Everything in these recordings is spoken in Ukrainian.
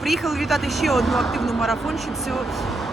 Приїхали вітати ще одну активну марафонщицю.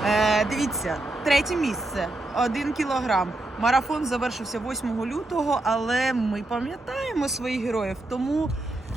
Е, дивіться, третє місце, один кілограм. Марафон завершився 8 лютого, але ми пам'ятаємо своїх героїв. Тому,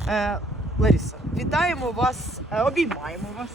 е, Лариса, вітаємо вас, е, обіймаємо вас.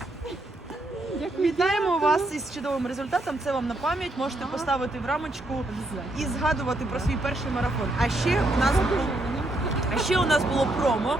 Вітаємо вас із чудовим результатом. Це вам на пам'ять. Можете поставити в рамочку і згадувати про свій перший марафон. А ще у нас а ще у нас було промо.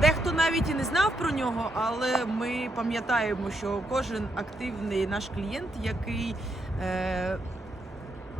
Дехто навіть і не знав про нього, але ми пам'ятаємо, що кожен активний наш клієнт, який е,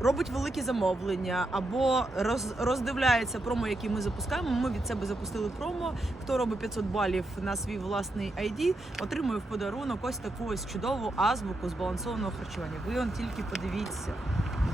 робить великі замовлення або роз, роздивляється промо, які ми запускаємо. Ми від себе запустили промо. Хто робить 500 балів на свій власний ID, отримує в подарунок ось таку ось чудову азбуку збалансованого харчування. Ви он тільки подивіться.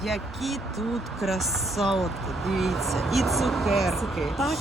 Які тут красотки, дивіться, і цукерки, Так,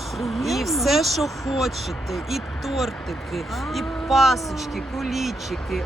і все, що хочете, і тортики, і А. пасочки, кулічики.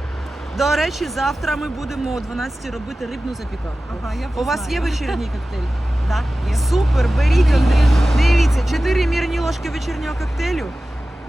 До речі, завтра ми будемо о 12 робити рибну запіканку. Ага, я У вас є вечірній коктейль? Так, є. Супер, беріть один. Дивіться, 4 мірні ложки вечірнього коктейлю,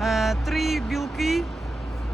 е, три білки.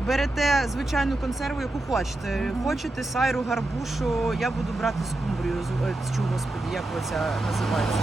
Берете звичайну консерву, яку хочете. Мгм. Хочете сайру, гарбушу. Я буду брати скумбрію. з- е, з чого, господі, як оця називається?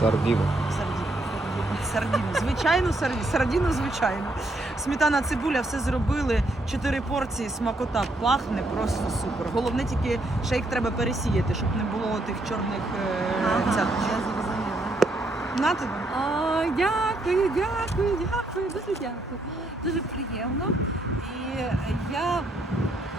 Сардіна. Сардіну. Сардіну. Звичайну сардіну. Сардіну, звичайно. Сметана, цибуля, все зробили. Чотири порції, смакота пахне просто супер. Головне тільки шейк треба пересіяти, щоб не було тих чорних е, Ага, цяточок. На тобі. А, дякую, дякую, дякую, дуже дякую. Дуже приємно. І я,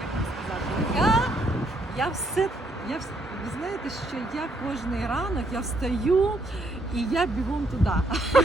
як сказати, я, я все, я ви знаєте, що я кожний ранок я встаю і я бігом туди.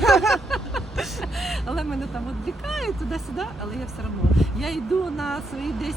Але мене там відвлікають туди-сюди, але я все одно. Я йду на свої 10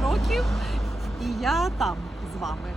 кроків і я там вами.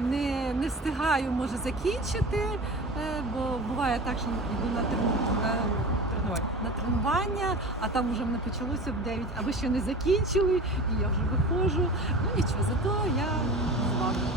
Не, не встигаю, може, закінчити, е, бо буває так, що йду на, Тренування. на тренування, а там вже мене почалося в 9, а ви ще не закінчили, і я вже виходжу. Ну нічого, зато я.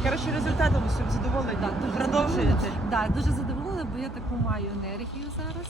Коротше, результатом усім задоволені. Да, дуже Продовжуєте. Да, дуже задоволена, бо я таку маю енергію зараз.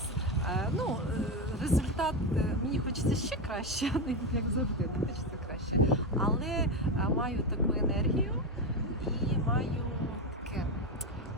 Е, ну, е, результат е, мені хочеться ще краще, як завжди, хочеться краще. Але маю таку енергію і маю таке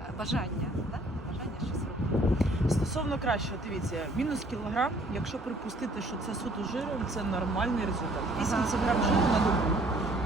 е, бажання, да? бажання щось робити. Стосовно кращого, дивіться, мінус кілограм, якщо припустити, що це суто жиром, це нормальний результат. 80 грам жиру на добу.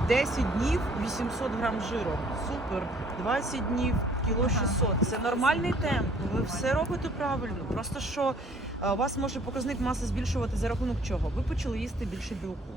10 днів 800 грам жиру. Супер. 20 днів кіло 600. Це нормальний темп. Ви все робите правильно. Просто що а, у вас може показник маси збільшувати за рахунок чого? Ви почали їсти більше білку.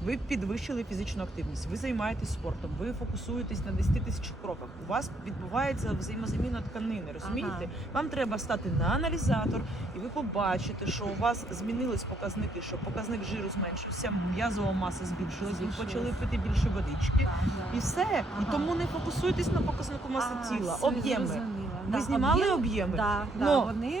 Ви підвищили фізичну активність, ви займаєтесь спортом, ви фокусуєтесь на 10 тисяч кроках. У вас відбувається взаємозаміна тканини, розумієте? Ага. Вам треба стати на аналізатор, і ви побачите, що у вас змінились показники, що показник жиру зменшився, м'язова маса збільшилась, ви почали пити більше водички. Да. І все. І тому не фокусуйтесь на показнику маси А, тіла, об'єми. Ви знімали об'єм? об'єми? Да, да, Ну, вони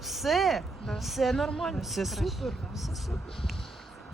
Все, да. все нормально, все супер, все супер.